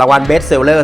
รางวัล Best Seller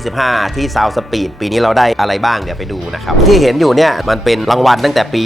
2025 ที่ Sound Speed ปีนี้เราได้อะไรบ้างเดี๋ยวไปดูนะครับ ที่เห็นอยู่เนี่ยมันเป็นรางวัลตั้งแต่ปี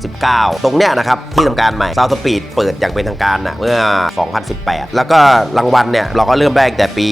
2019 ตรงเนี้ยนะครับ ที่ทำการใหม่ Sound Speed เปิดอย่างเป็นทางการนะเมื่อ 2018 แล้วก็รางวัลเนี่ยเราก็เริ่มแรกแต่ปี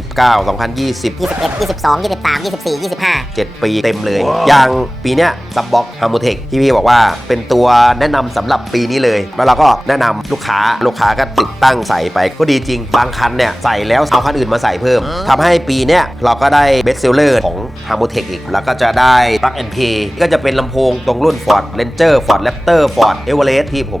2019 2020 21 22 23 24 25 7 ปีเต็มเลย อย่างปีเนี้ยซับบ็อกฮาร์โมเทคที่พี่บอกว่าเป็นตัวแนะนำสำหรับปีนี้เลย แล้วเราก็แนะนำลูกค้าลูกค้าก็ติดตั้งใส่ไปก็ดีจริงบางคันเนี่ยใส่แล้วเอาคันอื่นมาใส่เพิ่มทำให้ปีเนี้ยเราก็ได้เบสเซลเลอร์ของฮาร์โมเทคอีก แล้วก็จะได้ Plug and Play ก็จะเป็นลำโพงตรงรุ่น Ford Ranger Ford Raptor Ford Everest ที่ผม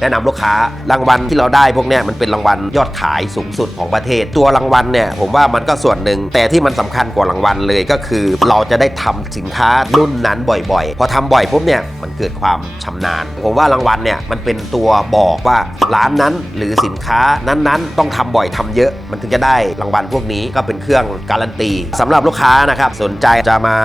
แนะนำลูกค้ารางวัลที่เราได้พวกเนี้ยมันเป็นรางวัลยอดขายสูงสุดของประเทศ ตัวรางวัลเนี่ยผมว่ามันก็ส่วนหนึ่ง แต่ที่มันสำคัญกว่ารางวัลเลยก็คือ เราจะได้ทำสินค้ารุ่นนั้นบ่อยๆ พอทำบ่อยปุ๊บเนี่ยมันเกิดความชำนาญ ผมว่ารางวัลเนี่ยมันเป็นตัวบอกว่าร้านนั้นหรือสินค้านั้นๆ ต้องทำบ่อยทำเยอะ มันถึงจะได้รางวัลพวกนี้ก็เป็นเครื่องการันตีสำหรับลูกค้านะครับ สนใจจะมา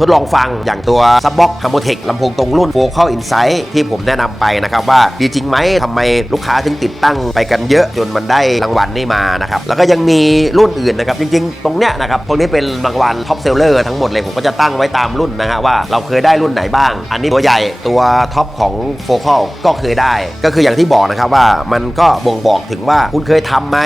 ทดลองฟังอย่างตัวซับบ็อกฮาร์โมเทคลำโพงตรงรุ่น Vocal Insight ที่ผมแนะนำไปนะครับว่าดีจริงไหมทำไมลูกค้าถึงติดตั้งไปกันเยอะจนมันได้รางวัลนี่มานะครับแล้วก็ยังมีรุ่นอื่นนะครับจริงๆ ตรงเนี้ยนะครับพวกนี้เป็นรางวัลท็อปเซลเลอร์ทั้งหมดเลยผมก็จะตั้งไว้ตามรุ่นนะฮะว่าเราเคยได้รุ่นไหนบ้าง อันนี้ตัวใหญ่ตัวท็อปของโฟค a l ก็เคยได้ ก็คืออย่างที่บอกนะครับว่ามันก็บ่งบอกถึงว่าคุณเคยทำไหม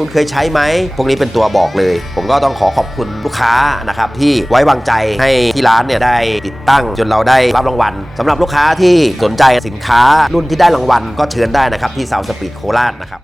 คุณเคยใช้ไหมพวกนี้เป็นตัวบอกเลย ผมก็ต้องขอขอบคุณลูกค้านะครับที่ไว้วางใจให้ที่ร้านเนี่ยได้ติดตั้งจนเราได้รับรางวัลสำหรับลูกค้าที่สนใจสินค้ารุ่นที่ได้รางวัลก็เชิญได้นะครับที่เซาสปีดโคราชนะครับ